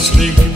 sleep.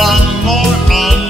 Fang more an,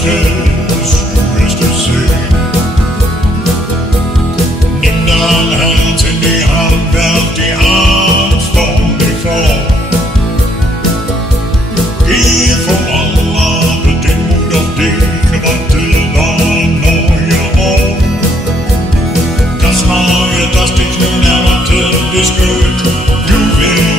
du